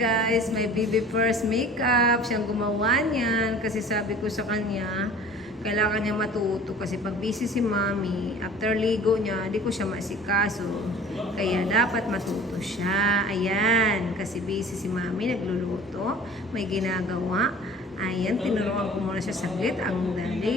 guys, may BB First makeup. Siyang gumawa niyan kasi sabi ko sa kanya, kailangan niya matuto kasi pag busy si mami, after ligo niya, di ko siya masikaso. Kaya dapat matuto siya. Ayan, kasi busy si mami, nagluluto, may ginagawa. Ayan, tinuruan ko muna siya saglit. Ang dali,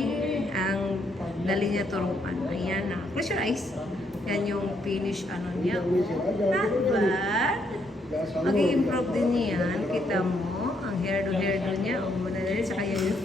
ang dali niya turuan. Ayan na. Close your eyes. Yan yung finish ano niya. Not bad. Mag-i-improve din niya yan. Kita mo, ang hairdo-hairdo niya. O, manadali sa kaya yun.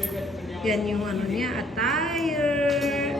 Yan yung ano niya, attire.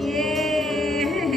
Yeah!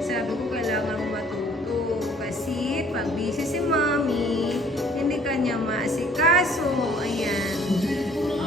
Sabi ko, kailangan matuto. Kasi, pag busy si mommy, hindi kanya maasikaso. Ayan.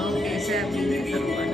Okay, sabi niya, taruan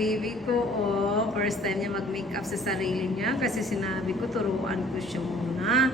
baby ko, oh, first time niya mag-makeup sa sarili niya kasi sinabi ko, turuan ko siya muna.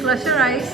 Close your eyes.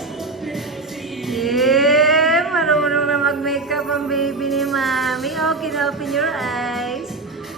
Yeah! Marunong na mag-makeup ang baby ni Mami. Okay, now open your eyes.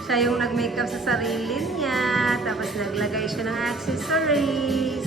Siya yung nag-makeup sa sarili niya. Tapos naglagay siya ng accessories.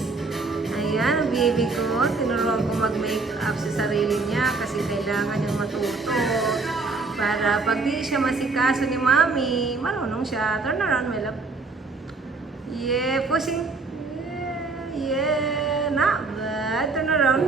Baby ko. Tinuruan ko mag-makeup sa sarili niya kasi kailangan niyang matuto. Para pag di siya masikaso ni Mami, marunong siya. Turn around, my love. Yeah, pushing. Yeah, yeah. Not bad. Turn around.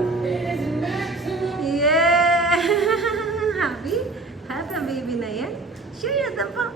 Yeah! Happy? Happy ang baby na yan? Sure yan pa.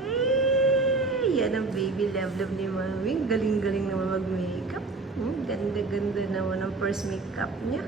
Ay, yan ang baby love-love ni Mami. Galing-galing naman mag-makeup. Hmm, ganda-ganda naman ang first makeup niya.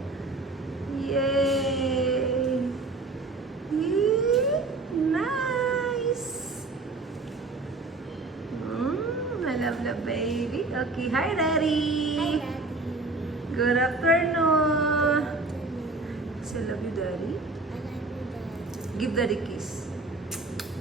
Yay! Yay! Nice! Mm, I love the baby. Okay, hi, Daddy. Good afternoon. Say love you, Daddy. Give Daddy kiss.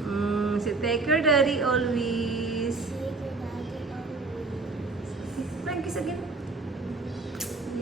Mm, say take your Daddy always. Kain ka.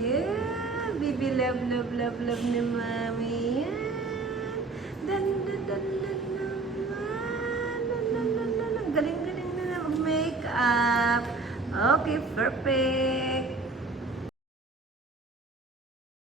Yeah, baby love, love, love, love ni mami. Yeah. Dan, dan, dan, dan, naman. Dan, dan, dan, dan, Galing, galing na ng makeup. Okay, perfect.